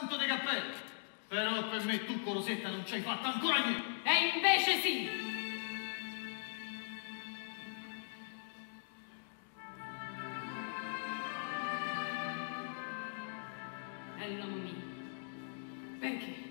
tanto di cappello. Però per me tu, Corosetta, non ci hai fatto ancora niente. E invece sì. È l'uomo mio. Perché?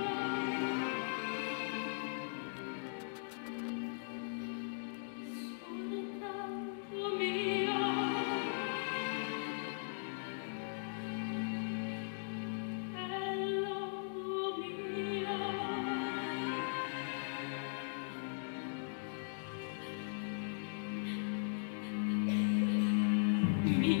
Mio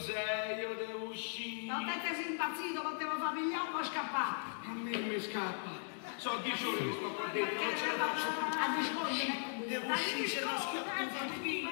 Mio Eusebio devo uscire. Non te sei impazzito, potevo famigliare o scappare. A me mi scappa. So dieci ore che sto qua dentro, non ce la faccio più. A discorrere. Devo uscire, se no schioppo un famiglia.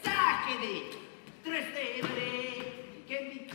Zacchidi, tre stelle, che mi...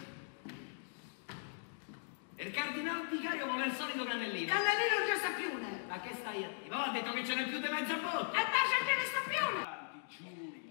Il cardinale vicario vuole il solito cannellino. Cannellino non ci sta più, ne. Ma che stai a dire? Ma ha detto che ce n'è più di mezza botta. E invece che ne sta più, ne. Tanti giuri,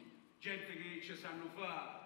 gente che ci sanno fare.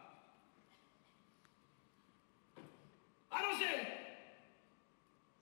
A Rosè!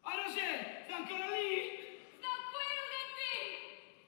A Rosè! Sta ancora lì? Sto quello che ti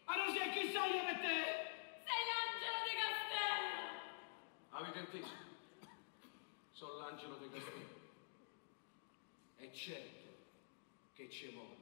A Rosè, chi sa io per te? sei l'angelo di castello Avete inteso? Sono l'angelo del castello. È certo che ci muore.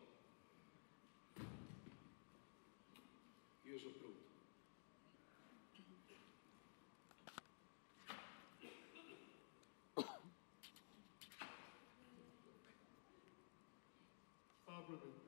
앞으로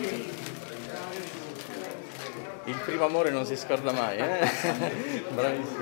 primo amore non si scorda mai, eh? Bravissimo.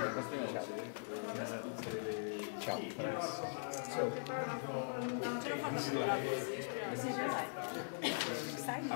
Ciao.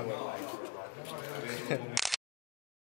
Would like.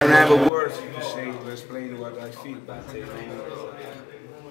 I don't have a word to say to explain what I feel, but uh,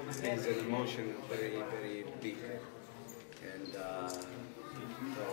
it's an emotion very, very big. And uh, so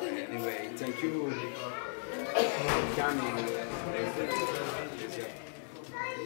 anyway, thank you for coming. Yeah,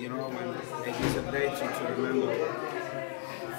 You know, when it is a day to, remember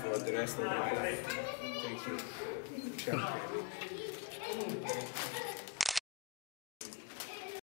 for the rest of your life. Thank you.